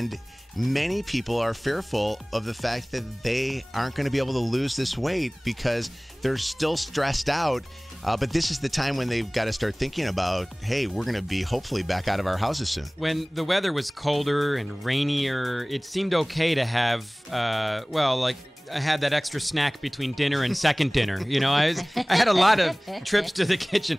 and many people are fearful of the fact that they aren't going to be able to lose this weight because they're still stressed out. Uh, but this is the time when they've got to start thinking about, hey, we're going to be hopefully back out of our houses soon. When the weather was colder and rainier, it seemed okay to have, uh, well, like I had that extra snack between dinner and second dinner. You know, I was, I had a lot of trips to the kitchen,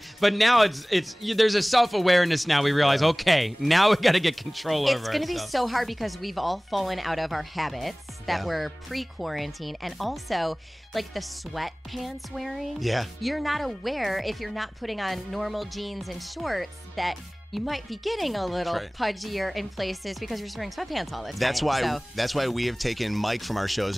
but now it's it's there's a self awareness now. We realize, okay, now we got to get control It's over. It's going to be so hard because we've all fallen out of our habits that Yeah. were pre-quarantine, and also like the sweatpants wearing. Yeah. you're not aware if you're not putting on normal jeans and shorts that you might be getting a little right. pudgier in places because you're just wearing sweatpants all the time. That's why So, that's why we have taken Mike from our show's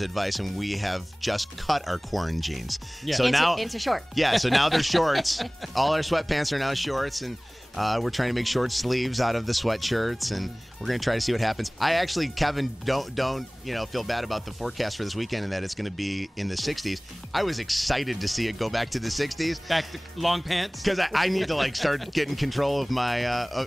advice and we have just cut our quarantine jeans. Yeah. So into, now into short. Yeah, so now they're shorts. All our sweatpants are now shorts, and uh, we're trying to make short sleeves out of the sweatshirts, and we're going to try to see what happens. I actually, Kevin, don't don't you know feel bad about the forecast for this weekend and that it's going to be in the 60s. I was excited to see it go back to the 60s back to long pants. because I, I need to like start getting control of my uh, uh,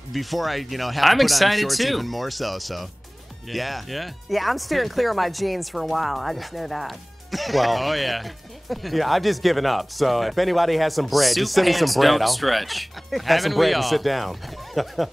before I you know have I'm put excited on shorts too. even more so. So yeah. Yeah. Yeah, I'm steering clear of my jeans for a while. I just know that. Well, Oh yeah. yeah, I've just given up. So if anybody has some bread, Soup just send me some bread. don't I'll stretch. have some Haven't we bread and all? sit down.